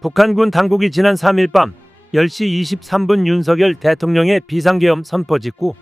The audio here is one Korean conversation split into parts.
북한군 당국이 지난 3일 밤 10시 23분 윤석열 대통령의 비상계엄 선포 직후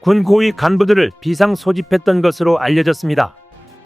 군 고위 간부들을 비상 소집했던 것으로 알려졌습니다.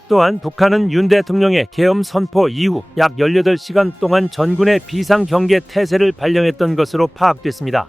또한 북한은 윤 대통령의 계엄 선포 이후 약 18시간 동안 전군의 비상 경계 태세를 발령했던 것으로 파악됐습니다.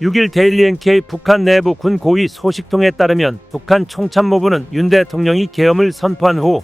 6일 데일리 NK 북한 내부 군 고위 소식통에 따르면 북한 총참모부는 윤 대통령이 계엄을 선포한 후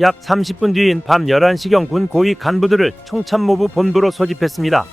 약 30분 뒤인 밤 11시경 군 고위 간부들을 총참모부 본부로 소집했습니다.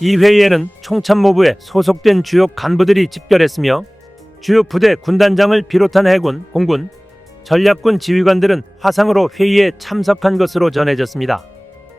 이 회의에는 총참모부에 소속된 주요 간부들이 집결했으며 주요 부대 군단장을 비롯한 해군, 공군, 전략군 지휘관들은 화상으로 회의에 참석한 것으로 전해졌습니다.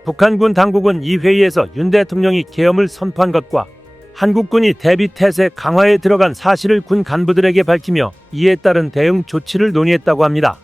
북한군 당국은 이 회의에서 윤 대통령이 계엄을 선포한 것과 한국군이 대비 태세 강화에 들어간 사실을 군 간부들에게 밝히며 이에 따른 대응 조치를 논의했다고 합니다.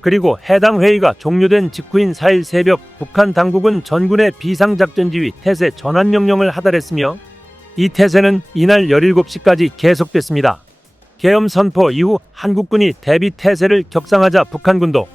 그리고 해당 회의가 종료된 직후인 4일 새벽 북한 당국은 전군의 비상작전지휘 태세 전환 명령을 하달했으며 이 태세는 이날 17시까지 계속됐습니다. 계엄 선포 이후 한국군이 대비 태세를 격상하자 북한군도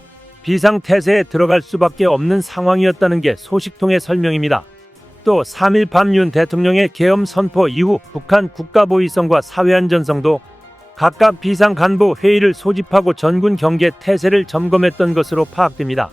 비상 태세에 들어갈 수밖에 없는 상황이었다는 게 소식통의 설명입니다. 또 3일 밤 윤 대통령의 계엄 선포 이후 북한 국가보위성과 사회안전성도 각각 비상 간부 회의를 소집하고 전군 경계 태세를 점검했던 것으로 파악됩니다.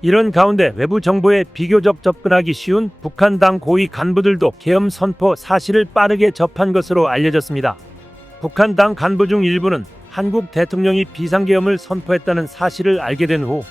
이런 가운데 외부 정보에 비교적 접근하기 쉬운 북한 당 고위 간부들도 계엄 선포 사실을 빠르게 접한 것으로 알려졌습니다. 북한 당 간부 중 일부는 한국 대통령이 비상계엄을 선포했다는 사실을 알게 된 후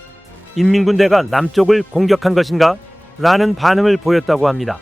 인민군대가 남쪽을 공격한 것인가? 라는 반응을 보였다고 합니다.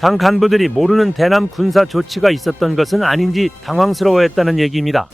당 간부들이 모르는 대남 군사 조치가 있었던 것은 아닌지 당황스러워했다는 얘기입니다.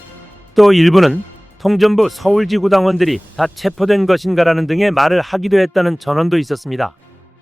또 일부는 통전부 서울지구 당원들이 다 체포된 것인가라는 등의 말을 하기도 했다는 전언도 있었습니다.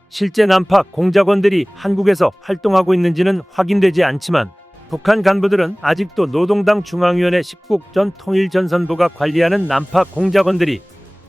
실제 난파 공작원들이 한국에서 활동하고 있는지는 확인되지 않지만 북한 간부들은 아직도 노동당 중앙위원회 10국 전 통일전선부가 관리하는 난파 공작원들이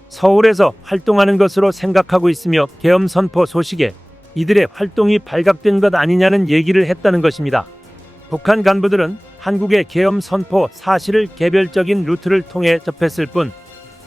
서울에서 활동하는 것으로 생각하고 있으며 계엄 선포 소식에 이들의 활동이 발각된 것 아니냐는 얘기를 했다는 것입니다. 북한 간부들은 한국의 계엄 선포 사실을 개별적인 루트를 통해 접했을 뿐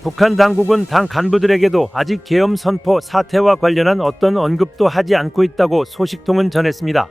북한 당국은 당 간부들에게도 아직 계엄 선포 사태와 관련한 어떤 언급도 하지 않고 있다고 소식통은 전했습니다.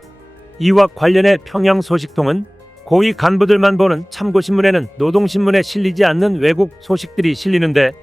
이와 관련해 평양 소식통은 고위 간부들만 보는 참고신문에는 노동신문에 실리지 않는 외국 소식들이 실리는데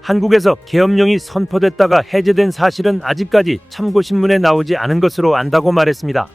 한국에서 계엄령이 선포됐다가 해제된 사실은 아직까지 참고신문에 나오지 않은 것으로 안다고 말했습니다.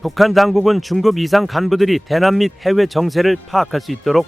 북한 당국은 중급 이상 간부들이 대남 및 해외 정세를 파악할 수 있도록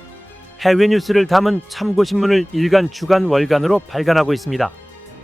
해외 뉴스를 담은 참고신문을 일간, 주간, 월간으로 발간하고 있습니다.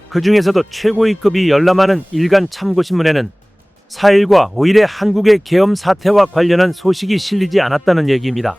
그 중에서도 최고위급이 열람하는 일간 참고신문에는 4일과 5일에 한국의 계엄 사태와 관련한 소식이 실리지 않았다는 얘기입니다.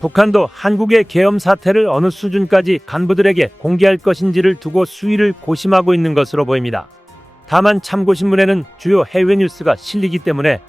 북한도 한국의 계엄 사태를 어느 수준까지 간부들에게 공개할 것인지를 두고 수위를 고심하고 있는 것으로 보입니다. 다만 참고신문에는 주요 해외 뉴스가 실리기 때문에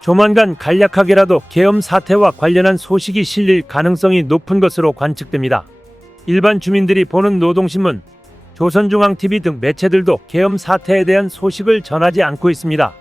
조만간 간략하게라도 계엄 사태와 관련한 소식이 실릴 가능성이 높은 것으로 관측됩니다. 일반 주민들이 보는 노동신문, 조선중앙TV 등 매체들도 계엄 사태에 대한 소식을 전하지 않고 있습니다.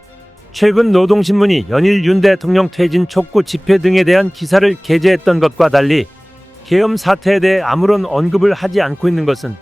최근 노동신문이 연일 윤 대통령 퇴진 촉구 집회 등에 대한 기사를 게재했던 것과 달리 계엄 사태에 대해 아무런 언급을 하지 않고 있는 것은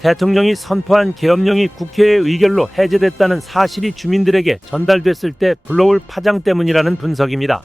대통령이 선포한 계엄령이 국회의 의결로 해제됐다는 사실이 주민들에게 전달됐을 때 불러올 파장 때문이라는 분석입니다.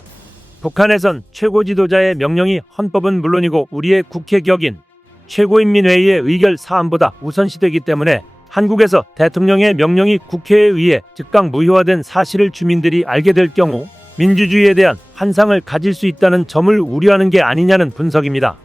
북한에선 최고 지도자의 명령이 헌법은 물론이고 우리의 국회 격인 최고인민회의의 의결 사안보다 우선시되기 때문에 한국에서 대통령의 명령이 국회에 의해 즉각 무효화된 사실을 주민들이 알게 될 경우 민주주의에 대한 환상을 가질 수 있다는 점을 우려하는 게 아니냐는 분석입니다.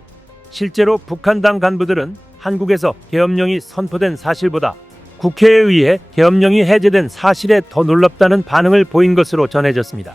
실제로 북한당 간부들은 한국에서 계엄령이 선포된 사실보다 국회에 의해 계엄령이 해제된 사실에 더 놀랍다는 반응을 보인 것으로 전해졌습니다.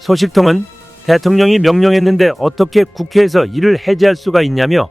소식통은 대통령이 명령했는데 어떻게 국회에서 이를 해제할 수가 있냐며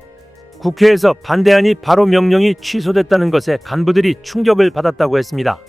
국회에서 반대하니 바로 명령이 취소됐다는 것에 간부들이 충격을 받았다고 했습니다.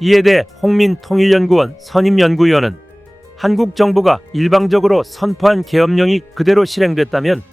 이에 대해 홍민 통일연구원 선임연구위원은 한국 정부가 일방적으로 선포한 계엄령이 그대로 실행됐다면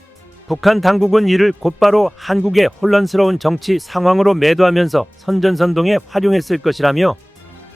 북한 당국은 이를 곧바로 한국의 혼란스러운 정치 상황으로 매도하면서 선전선동에 활용했을 것이라며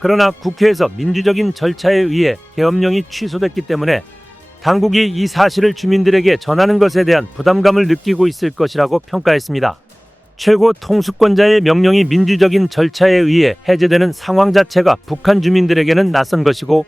그러나 국회에서 민주적인 절차에 의해 계엄령이 취소됐기 때문에 당국이 이 사실을 주민들에게 전하는 것에 대한 부담감을 느끼고 있을 것이라고 평가했습니다. 최고 통수권자의 명령이 민주적인 절차에 의해 해제되는 상황 자체가 북한 주민들에게는 낯선 것이고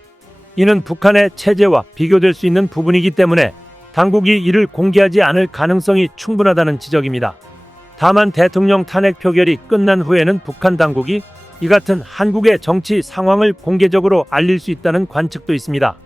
이는 북한의 체제와 비교될 수 있는 부분이기 때문에 당국이 이를 공개하지 않을 가능성이 충분하다는 지적입니다. 다만 대통령 탄핵 표결이 끝난 후에는 북한 당국이 이 같은 한국의 정치 상황을 공개적으로 알릴 수 있다는 관측도 있습니다.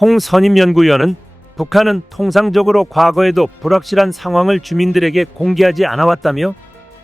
홍 선임 연구위원은 북한은 통상적으로 과거에도 불확실한 상황을 주민들에게 공개하지 않아왔다며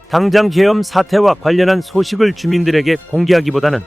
당장 계엄 사태와 관련한 소식을 주민들에게 공개하기보다는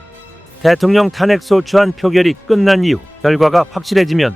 대통령 탄핵 소추안 표결이 끝난 이후 결과가 확실해지면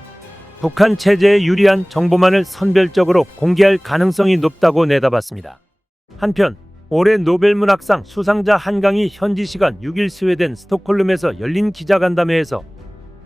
북한 체제에 유리한 정보만을 선별적으로 공개할 가능성이 높다고 내다봤습니다. 한편 올해 노벨문학상 수상자 한강이 현지 시간 6일 스웨덴 스톡홀름에서 열린 기자간담회에서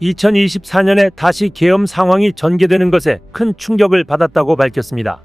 2024년에 다시 계엄 상황이 전개되는 것에 큰 충격을 받았다고 밝혔습니다.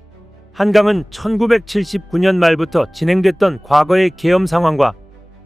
한강은 1979년 말부터 진행됐던 과거의 계엄 상황과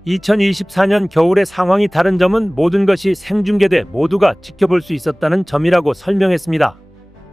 2024년 겨울의 상황이 다른 점은 모든 것이 생중계돼 모두가 지켜볼 수 있었다는 점이라고 설명했습니다.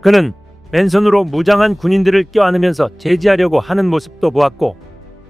그는 맨손으로 무장한 군인들을 껴안으면서 제지하려고 하는 모습도 보았고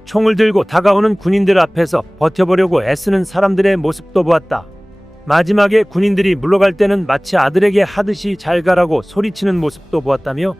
총을 들고 다가오는 군인들 앞에서 버텨보려고 애쓰는 사람들의 모습도 보았다. 마지막에 군인들이 물러갈 때는 마치 아들에게 하듯이 잘 가라고 소리치는 모습도 보았다며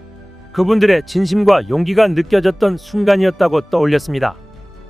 그분들의 진심과 용기가 느껴졌던 순간이었다고 떠올렸습니다.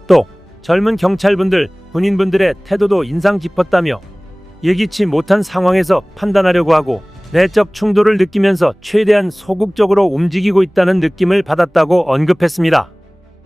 또 젊은 경찰분들, 군인분들의 태도도 인상 깊었다며 예기치 못한 상황에서 판단하려고 하고 내적 충돌을 느끼면서 최대한 소극적으로 움직이고 있다는 느낌을 받았다고 언급했습니다.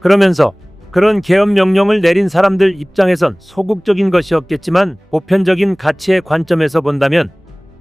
그러면서 그런 계엄 명령을 내린 사람들 입장에선 소극적인 것이었겠지만 보편적인 가치의 관점에서 본다면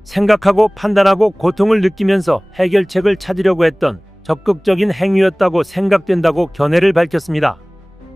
생각하고 판단하고 고통을 느끼면서 해결책을 찾으려고 했던 적극적인 행위였다고 생각된다고 견해를 밝혔습니다.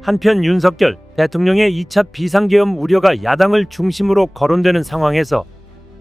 한편 윤석열 대통령의 2차 비상계엄 우려가 야당을 중심으로 거론되는 상황에서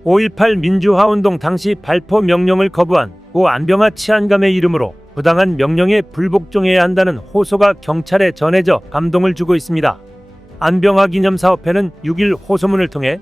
5.18 민주화 운동 당시 발포 명령을 거부한 고 안병하 치안감의 이름으로 부당한 명령에 불복종해야 한다는 호소가 경찰에 전해져 감동을 주고 있습니다. 안병하 기념사업회는 6일 호소문을 통해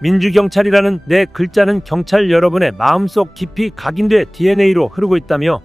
민주경찰이라는 내 글자는 경찰 여러분의 마음속 깊이 각인돼 DNA로 흐르고 있다며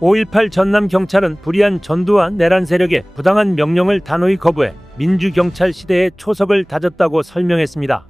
5.18 전남 경찰은 불의한 전두와 내란 세력의 부당한 명령을 단호히 거부해 민주경찰 시대의 초석을 다졌다고 설명했습니다.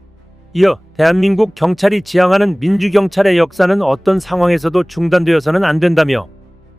이어 대한민국 경찰이 지향하는 민주경찰의 역사는 어떤 상황에서도 중단되어서는 안 된다며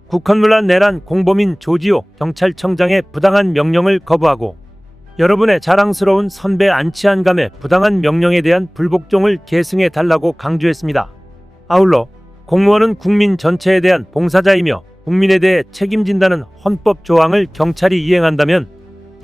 국헌문란 내란 공범인 조지호 경찰청장의 부당한 명령을 거부하고 여러분의 자랑스러운 선배 안치한 감의 부당한 명령에 대한 불복종을 계승해 달라고 강조했습니다. 아울러 공무원은 국민 전체에 대한 봉사자이며 국민에 대해 책임진다는 헌법 조항을 경찰이 이행한다면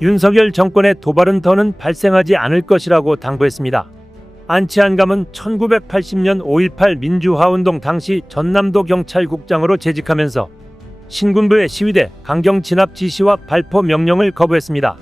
윤석열 정권의 도발은 더는 발생하지 않을 것이라고 당부했습니다. 안치한 감은 1980년 5.18 민주화운동 당시 전남도 경찰국장으로 재직하면서 신군부의 시위대 강경 진압 지시와 발포 명령을 거부했습니다.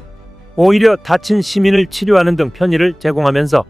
오히려 다친 시민을 치료하는 등 편의를 제공하면서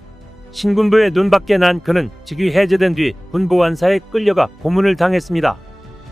신군부의 눈밖에 난 그는 직위 해제된 뒤 군보안사에 끌려가 고문을 당했습니다.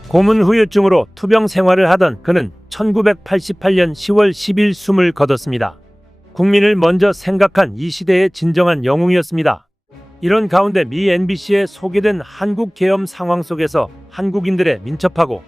고문 후유증으로 투병 생활을 하던 그는 1988년 10월 10일 숨을 거뒀습니다. 국민을 먼저 생각한 이 시대의 진정한 영웅이었습니다. 이런 가운데 미 NBC에 소개된 한국 계엄 상황 속에서 한국인들의 민첩하고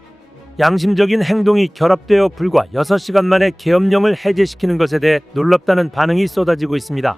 양심적인 행동이 결합되어 불과 6시간 만에 계엄령을 해제시키는 것에 대해 놀랍다는 반응이 쏟아지고 있습니다.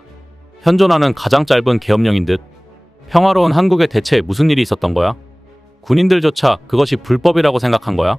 현존하는 가장 짧은 계엄령인 듯 평화로운 한국에 대체 무슨 일이 있었던 거야? 군인들조차 그것이 불법이라고 생각한 거야?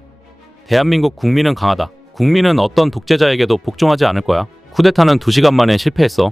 대한민국 국민은 강하다. 국민은 어떤 독재자에게도 복종하지 않을 거야. 쿠데타는 2시간 만에 실패했어.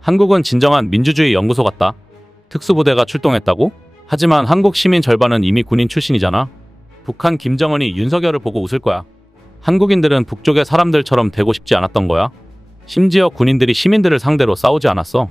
한국은 진정한 민주주의 연구소 같다. 특수부대가 출동했다고? 하지만 한국 시민 절반은 이미 군인 출신이잖아. 북한 김정은이 윤석열을 보고 웃을 거야. 한국인들은 북쪽의 사람들처럼 되고 싶지 않았던 거야. 심지어 군인들이 시민들을 상대로 싸우지 않았어.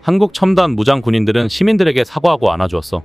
한국 첨단 무장 군인들은 시민들에게 사과하고 안아주었어.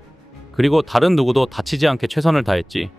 그리고 다른 누구도 다치지 않게 최선을 다했지.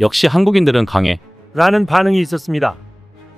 역시 한국인들은 강해. 라는 반응이 있었습니다.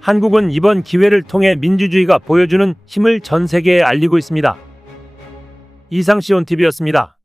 한국은 이번 기회를 통해 민주주의가 보여주는 힘을 전 세계에 알리고 있습니다. 이상 시온 TV였습니다.